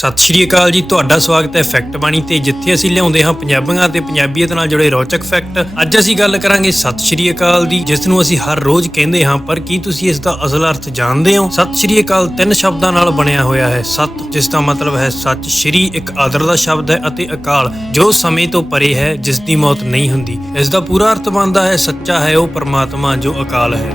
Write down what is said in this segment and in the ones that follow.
ਸਤਿ ਸ਼੍ਰੀ ਅਕਾਲ ਜੀ, ਤੁਹਾਡਾ ਸਵਾਗਤ ਹੈ ਫੈਕਟ ਬਾਣੀ ਤੇ ਜਿੱਥੇ ਅਸੀਂ ਲਿਆਉਂਦੇ ਹਾਂ ਪੰਜਾਬੀਆਂ ਤੇ ਪੰਜਾਬੀਅਤ ਨਾਲ ਜੁੜੇ ਰੌਚਕ ਫੈਕਟ ਅੱਜ ਅਸੀਂ ਗੱਲ ਕਰਾਂਗੇ ਸਤਿ ਸ਼੍ਰੀ ਅਕਾਲ ਦੀ, ਜਿਸ ਨੂੰ ਅਸੀਂ ਹਰ ਰੋਜ਼ ਕਹਿੰਦੇ ਹਾਂ, ਪਰ ਕੀ ਤੁਸੀਂ ਇਸ ਦਾ ਅਸਲ ਅਰਥ ਜਾਣਦੇ ਹੋ? ਸਤਿ ਸ਼੍ਰੀ ਅਕਾਲ ਤਿੰਨ ਸ਼ਬਦਾਂ ਨਾਲ ਬਣਿਆ ਹੋਇਆ ਹੈ, ਸਤ, ਜਿਸ ਦਾ ਮਤਲਬ ਹੈ ਸੱਚ, ਸ਼੍ਰੀ, ਇੱਕ ਆਦਰ ਦਾ ਸ਼ਬਦ ਹੈ ਅਤੇ ਅਕਾਲ, ਜੋ ਸਮੇਂ ਤੋਂ ਪਰੇ ਹੈ ਜਿਸ ਦੀ ਮੌਤ ਨਹੀਂ ਹੁੰਦੀ। ਇਸ ਦਾ ਪੂਰਾ ਅਰਥ ਬਣਦਾ ਹੈ, ਸੱਚਾ ਹੈ ਉਹ ਪਰਮਾਤਮਾ, ਜੋ ਅਕਾਲ ਹੈ।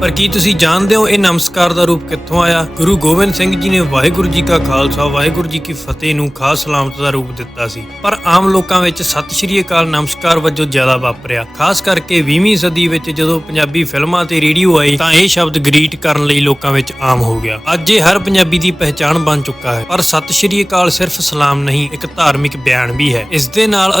ਪਰ ਕੀ ਤੁਸੀਂ ਜਾਣਦੇ ਹੋ ਇਹ ਨਮਸਕਾਰ ਦਾ ਰੂਪ ਕਿੱਥੋਂ ਆਇਆ? ਗੁਰੂ ਗੋਬਿੰਦ ਸਿੰਘ ਜੀ ਨੇ ਵਾਹਿਗੁਰੂ ਜੀ ਕਾ ਖਾਲਸਾ, ਵਾਹਿਗੁਰੂ ਜੀ ਕੀ ਫਤਿਹ ਨੂੰ ਖਾਸ ਸਲਾਮਤ ਦਾ ਰੂਪ ਦਿੱਤਾ ਸੀ। ਪਰ ਆਮ ਲੋਕਾਂ ਵਿੱਚ ਸਤਿ ਸ਼੍ਰੀ ਅਕਾਲ ਨਮਸਕਾਰ ਵਜੋਂ ਜ਼ਿਆਦਾ ਵਾਪਰਿਆ। ਖਾਸ ਕਰਕੇ 20ਵੀਂ ਸਦੀ ਵਿੱਚ ਜਦੋਂ ਪੰਜਾਬੀ ਫਿਲਮਾਂ ਤੇ ਰੇਡੀਓ ਆਏ ਤਾਂ ਇਹ ਸ਼ਬਦ ਗ੍ਰੀਟ ਕਰਨ ਲਈ ਲੋਕਾਂ ਵਿੱਚ ਆਮ ਹੋ ਗਿਆ। ਅੱਜ ਇਹ ਹਰ ਪੰਜਾਬੀ ਦੀ ਪਹਿਚਾਣ ਬਣ ਚੁੱਕਾ ਹੈ। ਪਰ ਸਤਿ ਸ਼੍ਰੀ ਅਕਾਲ ਸਿਰਫ ਸਲਾਮ ਨਹੀਂ, ਇੱਕ ਧਾਰਮਿਕ ਬਿਆਨ ਵੀ ਹੈ। ਇਸ ਦੇ ਨਾਲ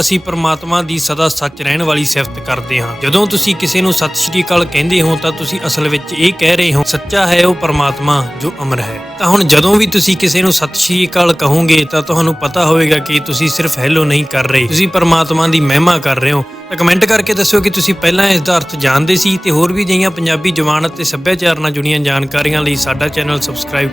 ਅਸੀਂ ਪਰਮਾਤਮਾ ਦੀ ਸਦਾ ਸੱਚ ਰਹਿਣ ਵਾਲੀ ਸਿਫਤ ਕਰਦੇ ਹਾਂ। ਜਦੋਂ ਤੁਸੀਂ ਕਿਸੇ ਨੂੰ ਸਤਿ ਸ਼੍ਰੀ ਅਕਾਲ ਕਹਿੰਦੇ ਹੋ, ਤਾਂ ਤੁਸੀਂ ਅਸਲ ਵਿੱਚ ਇਹ ਕਹਿ ਰਹੇ ਹੋ, ਸੱਚਾ ਹੈ ਉਹ ਪਰਮਾਤਮਾ ਜੋ ਅਮਰ ਹੈ। ਤਾਂ ਹੁਣ ਜਦੋਂ ਵੀ ਤੁਸੀਂ ਕਿਸੇ ਨੂੰ ਸਤਿ ਸ਼੍ਰੀ ਅਕਾਲ ਕਹੋਗੇ ਤਾਂ ਤੁਹਾਨੂੰ ਪਤਾ ਹੋਵੇਗਾ ਕਿ ਤੁਸੀਂ ਸਿਰਫ ਹੈਲੋ ਨਹੀਂ ਕਰ ਰਹੇ। ਤੁਸੀਂ ਪਰਮਾਤਮਾ ਦੀ ਮਹਿਮਾ ਕਰ ਰਹੇ ਹੋ। ਤਾਂ ਕਮੈਂਟ ਕਰਕੇ ਦੱਸਿਓ ਕਿ ਤੁਸੀਂ ਪਹਿਲਾਂ ਇਸ ਦਾ ਅਰਥ ਜਾਣਦੇ ਸੀ ਤੇ ਹੋਰ ਵੀ ਜਿਹੀਆਂ ਪੰਜਾਬੀ ਜ਼ੁਬਾਨ ਅਤੇ ਸੱਭਿਆਚਾਰ ਨਾਲ ਜੁੜੀਆਂ ਜਾਣਕਾਰੀਆਂ ਲਈ ਸਾਡਾ ਚੈਨਲ ਸਬਸਕ੍ਰਾਈਬ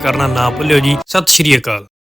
ਕਰਨਾ ਨਾ ਭੁੱਲਿਓ ਜੀ। ਸਤਿ ਸ਼੍ਰੀ ਅਕਾਲ।